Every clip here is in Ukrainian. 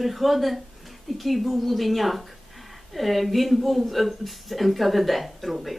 приходить, такий був волиняк. Е, Він був е, в НКВД робив.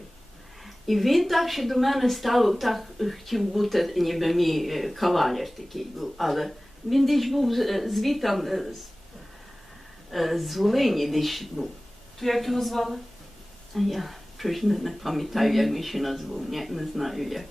І він так ще до мене став, так хотів бути, ніби мій е, кавалер такий був. Але він десь був з- звітом з, з Волині десь був. То як його звали? А я щось не, не пам'ятаю, як він ще назвав, ні, не знаю як.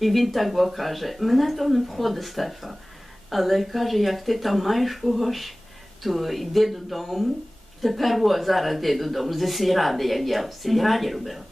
І він так бо каже, мене то не входить Стефа, але каже, як ти там маєш когось, то йди додому. Тепер о, зараз йди додому, зі сільради, як я в сільраді робила.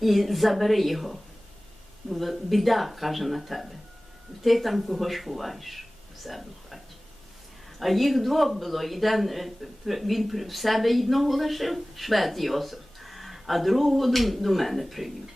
І забери його. Біда каже на тебе. Ти там когось ховаєш в себе в хаті. А їх двох було. Один, е, він в себе одного лишив, швед Йосиф, а другого до, до мене привів.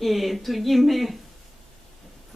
І тоді ми,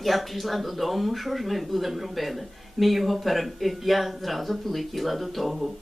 я прийшла додому, що ж ми будемо робити? Ми його пере... Я зразу полетіла до того,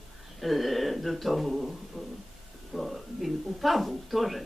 е, до того, о, о, він упав був теж.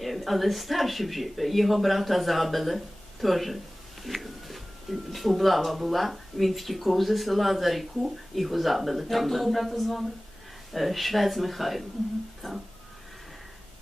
Е, Але старший вже, його брата забили теж. Облава була, він втікав зі села за ріку, його забили Як того брата звали? Е, Швець Михайло. Мгм. Там.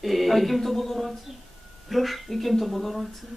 А яким то було році? прошу, Яким то було році?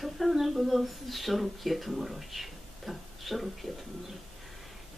То певне було в 45-му році. Так, в 45-му році.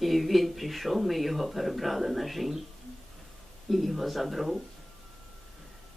І він прийшов, ми його перебрали на жінку і його забрав.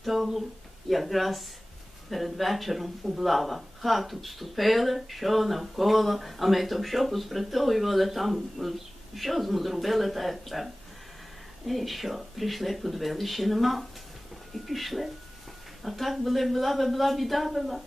Того якраз перед вечором облава. Хату вступили, що навколо, а ми то що поспритовували, там що зробили, та як треба. І що, прийшли, подивилися, нема. І пішли. А так була би була біда була.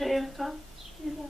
Ще яка біда.